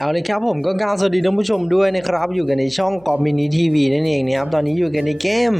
เอาเลยครับผมก็กล่าวสวัสดีท่านผู้ชมด้วยนะครับ อยู่กันในช่องกอมินิทีวีนั่นเองนะครับ ตอนนี้อยู่กันในเกม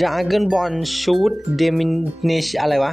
Dragon Ball Shoot Domination อะไรวะ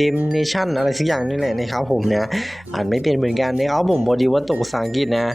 Domination อะไรสักอย่างนี่แหละนะครับผมนะอ่านไม่เป็นเหมือนกันนะครับผมพอดีว่าตกภาษาอังกฤษนะ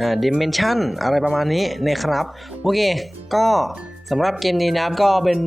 อ่า Dimension อะไรประมาณนี้นะครับ โอเค ก็ สำหรับเกมนี้นะครับก็เป็น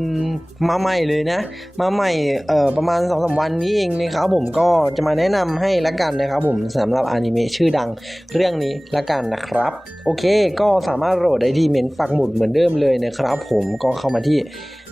มาใหม่เลยนะ มาใหม่เอ่อประมาณ2อสวันนี้เองนะครับผมก็จะมาแนะนำให้ละกันนะครับผมสำหรับอนิเมะชื่อดังเรื่องนี้ละกันนะครับ โอเคก็สามารถโหลดได้ที่เมนต์ปักหมุดเหมือนเดิมเลยนะครับ ผมก็เข้ามาที่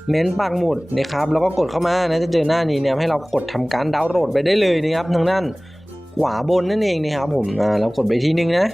เมนต์ปักหมุดนะครับแล้วก็กดเข้ามานะจะเจอหน้านี้เนี่ยให้เรากดทำการดาวน์โหลดไปได้เลยนะครับทางด้านขวาบนนั่นเองนะครับผมอ่าแล้วกดไปที่นึงนะ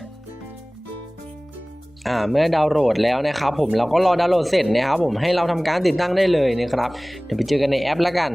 อ่าเมื่อดาวน์โหลดแล้วนะครับผมเราก็รอดาวน์โหลดเสร็จนะครับผมให้เราทำการติดตั้งได้เลยนะครับ เดี๋ยวไปเจอกันในแอปแล้วกัน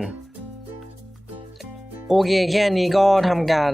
โอเคแค่นี้ก็ทำการ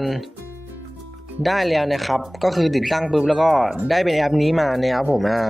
ได้แล้วนะครับ ก็คือติดตั้งปุ๊บแล้วก็ได้เป็นแอปนี้มานะครับผมอ่า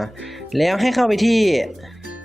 แล้วให้เข้าไปที่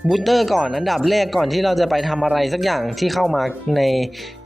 บูตเตอร์ก่อนอันดับแรกก่อนที่เราจะไปทำอะไรสักอย่างที่เข้ามาใน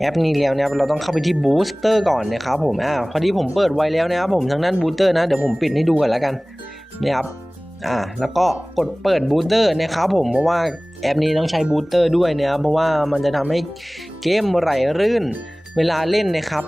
แอปนี้แล้วนะครับเราต้องเข้าไปที่บูสเตอร์ก่อนนะครับผมอ่าพอดีผมเปิดไว้แล้วนะครับผมทางด้านบูสเตอร์นะเดี๋ยวผมปิดให้ดูกันแล้วกันนะครับ อ่าแล้วก็กดเปิดบูสเตอร์นะครับผมเพราะว่าแอปนี้ต้องใช้บูสเตอร์ด้วยนะครับเพราะว่ามันจะทำให้เกมไหลรื่นเวลาเล่นนะครับ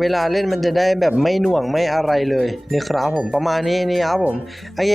เวลาเล่นมันจะได้แบบไม่หน่วงไม่อะไรเลยนะครับผมประมาณนี้นี่ครับผมโอเค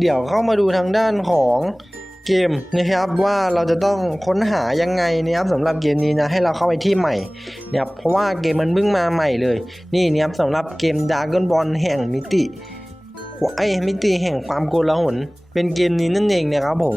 เดี๋ยวเข้ามาดูทางด้านของเกมนะครับว่าเราจะต้องค้นหายังไงนะครับสำหรับเกมนี้นะให้เราเข้าไปที่ใหม่นะครับเพราะว่าเกมมันเพิ่งมาใหม่เลย นี่นะครับสำหรับเกม Dragon Ball แห่งมิติ ไอ้มิติแห่งความโกลาหลเป็นเกมนี้นั่นเองนะครับผม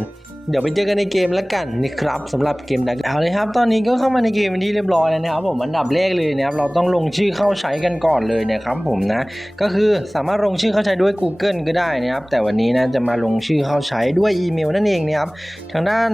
เดี๋ยวไปเจอกันในเกมแล้วกันนะครับสำหรับเกมดักเอาเลยครับ ตอนนี้ก็เข้ามาในเกมเป็นที่เรียบร้อยแล้วนะครับผมอันดับแรกเลยนะครับเราต้องลงชื่อเข้าใช้กันก่อนเลยนะครับผมนะ ก็คือสามารถลงชื่อเข้าใช้ด้วย Google ก็ได้นะครับ แต่วันนี้นะจะมาลงชื่อเข้าใช้ด้วยอีเมลนั่นเองนะครับทางด้าน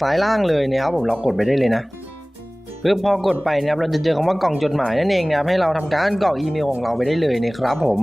ซ้ายล่างเลยนะครับผมเรากดไปได้เลยนะเพื่อพอกดไปนะครับเราจะเจอคำว่ากล่องจดหมายนั่นเองนะครับให้เราทำการกรอกอีเมลของเราไปได้เลยนะครับผม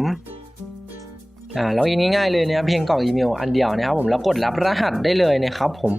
อ่าล็อกอินง่ายๆเลยนะครับเพียงกรอกอีเมลอันเดียวนะครับผมแล้วกดรับรหัสได้เลยนะครับผม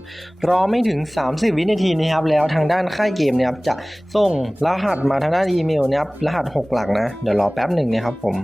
รอไม่ถึง 30 วินาทีนะครับแล้วทางด้านค่ายเกมนะครับจะส่งรหัสมาทางด้านอีเมลนะครับรหัส 6 หลักนะเดี๋ยวรอแป๊บหนึ่งนะครับผม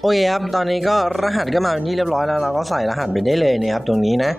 โอเคครับตอนนี้ก็รหัสก็มาเป็นที่เรียบร้อยแล้วเราก็ใส่รหัสไปได้เลยนะครับตรงนี้นะ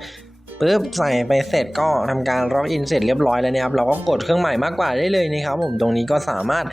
ปุ๊บใส่ไปเสร็จก็ทำการล็อกอินเสร็จเรียบร้อยแล้วนะครับเราก็กดเครื่องหมายมากกว่าได้เลยนะครับผมตรงนี้ก็สามารถ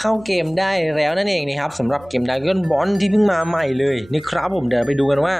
เข้าเกมได้แล้วนั่นเองนะครับสำหรับเกม Dragon Ball ที่เพิ่งมาใหม่เลยนี่ครับผมเดี๋ยวไปดูกันว่า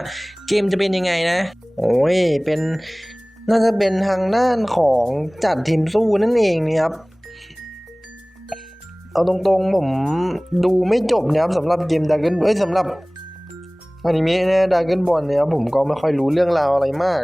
เกมจะเป็นยังไงนะ โอ้ยเป็นน่าจะเป็นทางด้านของจัดทีมสู้นั่นเองนะครับเอาตรงๆผมดูไม่จบนะครับสำหรับเกม Dragon เอ้ยสำหรับอนิเมะนะ Dragon Ball เนี่ยครับผมก็ไม่ค่อยรู้เรื่องราวอะไรมาก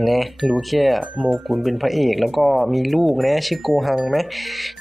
นะรู้แค่โมกุลเป็นพระเอก แล้วก็มีลูกนะชื่อโกฮังไหม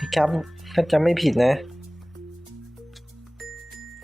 นะครับ ถ้าจำไม่ผิดนะ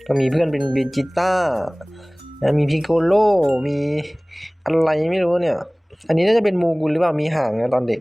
ก็มีเพื่อนเป็นเบจิต้านะมีพิโกโลมีอะไรไม่รู้เนี่ย อันนี้น่าจะเป็นโมกุลหรือเปล่ามีหางนะตอนเด็ก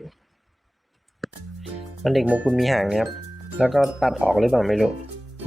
ตอนเด็กโมกุลมีหางนะครับ แล้วก็ตัดออกหรือเปล่าไม่รู้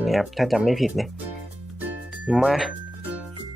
นี่ยครับถ้าจำไม่ผิดเนี่ยมา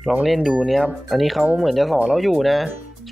ลองเล่นดูเนี่ยครับ อันนี้เขาเหมือนจะสอนเราอยู่นะ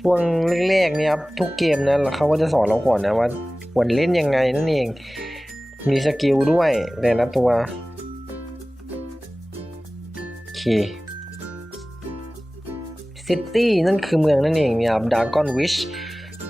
ช่วงแรกๆเนี่ยครับทุกเกมนะเขาก็จะสอนเราก่อนนะว่าควรเล่นยังไงนั่นเอง มีสกิลด้วยแต่ละตัวโอเคซิตี้นั่นคือเมืองนั่นเองเนี่ยครับดากอนวิช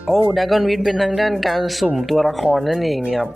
โอ้ดากอนวิชเป็นทางด้านการสุ่มตัวละครนั่นเองเนี่ยครับ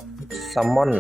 ซัมมอน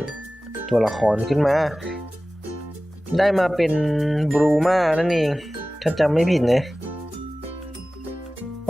ตัวละครขึ้นมา ได้มาเป็นบรูมานั่นเอง ถ้าจำไม่ผิดนะ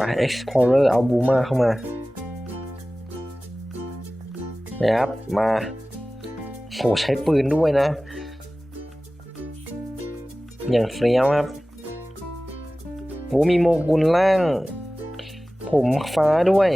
ไป Explorer เอาบูมาเข้ามานะครับมาโหใช้ปืนด้วยนะ อย่างเฟี้ยวครับโหมีโมกุลล่าง ผมฟ้าด้วย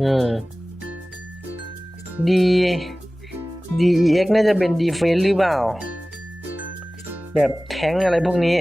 อืม D DEX น่าจะเป็นดีเฟนหรือเปล่า แบบแท้งอะไรพวกนี้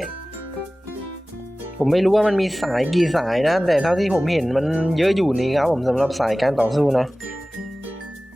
ผมไม่รู้ว่ามันมีสายกี่สายนะ แต่เท่าที่ผมเห็นมันเยอะอยู่นี่ครับผมสำหรับสายการต่อสู้นะ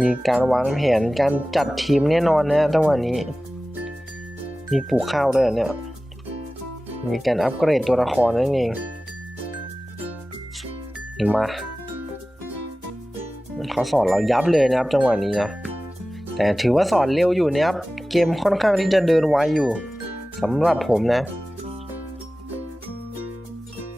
มีการวางแผนการจัดทีมแน่นอนนะจังหวะนี้ มีปลูกข้าวด้วยเหรอเนี่ย มีการอัปเกรดตัวละครนั่นเองมาเขาสอนเรายับเลยนะครับ จังหวะนี้นะแต่ถือว่าสอนเร็วอยู่นะครับ เกมค่อนข้างที่จะเดินไวอยู่สำหรับผมนะ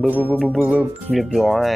บึบบึบบึบบึบบึบเรียบร้อย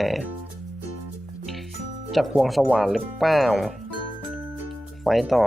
จับพวงสว่านหรือเปล่าไฟต่อ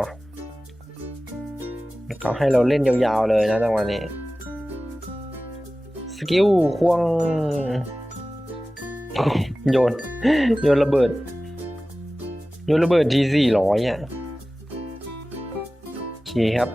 เขาให้เราเล่นยาวๆเลยนะจังหวะนี้ สกิลควง โยน โยนระเบิด โยนระเบิดทีสี่ร้อยอะโอเคครับ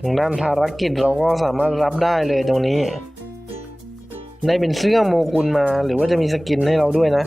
ทางด้านภารกิจเราก็สามารถรับได้เลยตรงนี้ ได้เป็นเสื้อโมกุลมา หรือว่าจะมีสกินให้เราด้วยนะ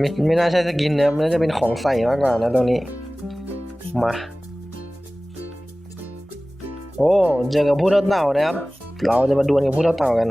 ไม่ไม่น่าใช่สกินนะมันน่าจะเป็นของใส่มากกว่านะตรงนี้ มา โอ้เจอกับผู้เท่าเต่านะครับ เราจะมาดวลกับผู้เท่าเต่ากัน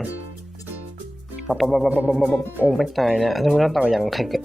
ปับปับปับปับปับปับโอ้ไม่ตายนะผู้เท่าเต่าอย่างใครเกิด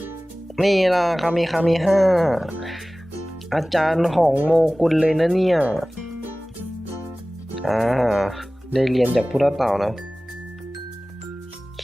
นี่ล่ะคามีคามีห้าอาจารย์ของโมกุลเลยนะเนี่ย อ่า ได้เรียนจากผู้เท่าเต่านะ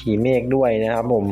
ขี่เมฆด้วยนะครับผม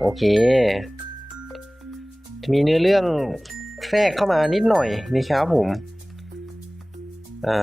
โอเคมีเนื้อเรื่องแทรกเข้ามานิดหน่อยนี่ครับผม อ่า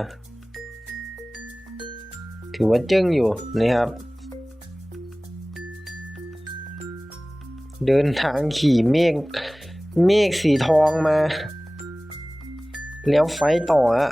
ถือว่าจึ้งอยู่นะครับ เดินทางขี่เมฆเมฆสีทองมา แล้วไฟต์ต่ออะ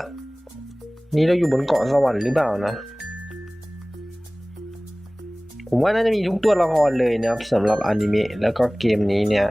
นี่เราอยู่บนเกาะสวรรค์หรือเปล่านะ ผมว่าน่าจะมีทุกตัวละครเลยนะครับสำหรับอนิเมะแล้วก็เกมนี้เนี่ย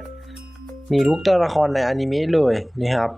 มีทุกตัวละครในอนิเมะเลยนะครับ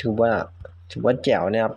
ถือว่าถือว่าแจ๋วนะครับ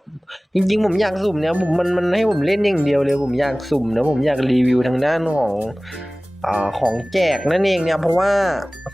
จริงๆผมอยากสุ่มเนี่ยผมมันมันให้ผมเล่นอย่างเดียวเลย ผมอยากสุ่มนะผมอยากรีวิวทางด้านของอของแจกนั่นเองเนี่ยเพราะว่า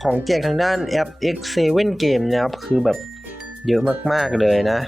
ของแจกทางด้านแอป X7 Game นะครับคือแบบเยอะมากๆเลยนะ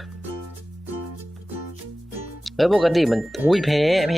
เอ้ยปกติมันอุ้ยเพเพ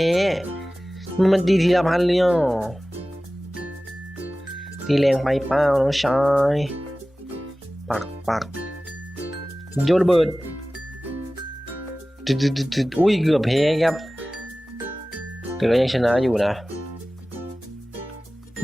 มันมันตีทีละพันเลยอะตีแรงไปเปล่าน้องชาย ปักปักโยนระเบิดจุดจุดจุดจุดอุ้ยเกือบเพครับแต่ก็ยังชนะอยู่นะ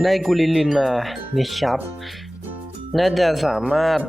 ได้กุลิลินมานี่ครับ น่าจะสามารถ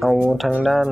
เอาทางด้าน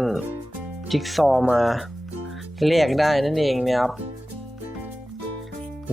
จิ๊กซอมาเรียกได้นั่นเองนะครับ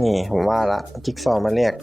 นี่ผมว่าละจิ๊กซอว์มาเรียก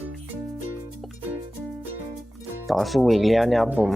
ต่อสู้อีกแล้วเนี่ยครับผม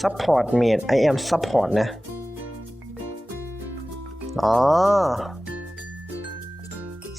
support mate I am support นะ อ๋อ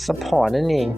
support นั่นเอง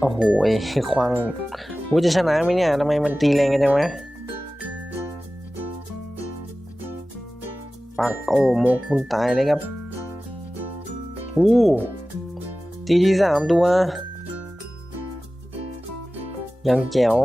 โอ้โหควางวูจะชนะไหมเนี่ยทำไมมันตีแรงกันจังวะปักโอ้โมกคุณตายเลยครับ อู้ตีที่สามตัวยังแจ๋ว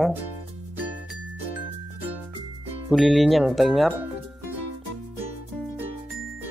กุลิลินอย่างตึงครับ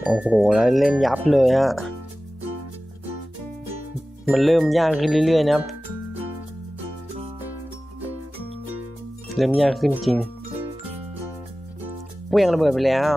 โอ้โห แล้วเล่นยับเลยฮะ มันเริ่มยากขึ้นเรื่อยๆนะครับ เริ่มยากขึ้นจริงเวียงระเบิดไปแล้ว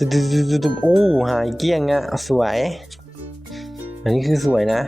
ตุ๊บๆๆๆโอ้หายเกี้ยงอะสวย อันนี้คือสวยนะ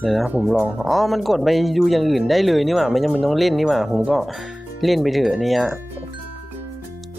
เดี๋ยวนะผมลอง อ๋อ มันกดไปดูอย่างอื่นได้เลยนี่หว่าไม่จำเป็นต้องเล่นนี่หว่า ผมก็เล่นไปเถอะเนี่ย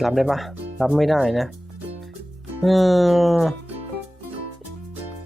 รับได้ปะรับไม่ได้นะ เออ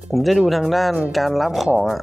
ผมจะดูทางด้านการรับของอะ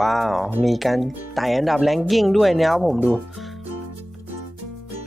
ว้าว มีการไต่อันดับแรงกิ้งด้วยนะครับผมดู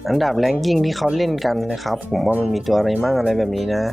อันดับแรงกิ้งที่เขาเล่นกันนะครับ ผมว่ามันมีตัวอะไรมั่งอะไรแบบนี้นะ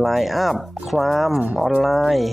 ไลน์อัพครามออนไลน์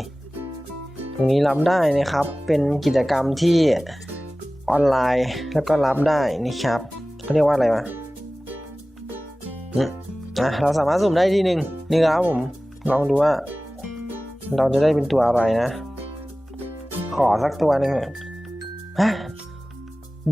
ตรงนี้รับได้นะครับ เป็นกิจกรรมที่ออนไลน์แล้วก็รับได้นี่ครับเขาเรียกว่าอะไรวะอะเราสามารถสุ่มได้ที่หนึ่งนี่ครับผมลองดูว่า เราจะได้เป็นตัวอะไรนะ ขอสักตัวหนึ่งฮะ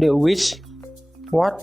The Witch What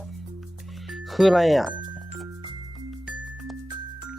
คืออะไรอะ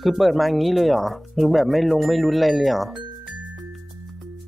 คือเปิดมาอย่างนี้เลยเหรอ คือแบบไม่ลงไม่รุนอะไรเลยเหรอ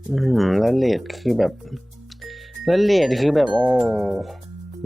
อืม แล้วเลดคือแบบ แล้วเลดคือแบบโอ้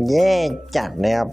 แย่จัดนะครับ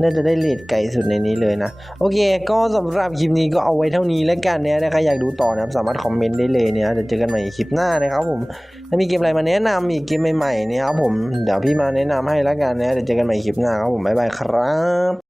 น่าจะได้เลดไกลสุดในนี้เลยนะ โอเค ก็สำหรับคลิปนี้ก็เอาไว้เท่านี้แล้วกันนี่นะครับอยากดูต่อนะครับสามารถคอมเมนต์ได้เลยเนี่ยเดี๋ยวเจอกันใหม่คลิปหน้านะครับผมถ้ามีเกมอะไรมาแนะนำอีกเกมใหม่ๆเนี่ยครับผมเดี๋ยวพี่มาแนะนำให้แล้วกันนะเดี๋ยวเจอกันใหม่คลิปหน้าครับผมบ๊ายบายครับ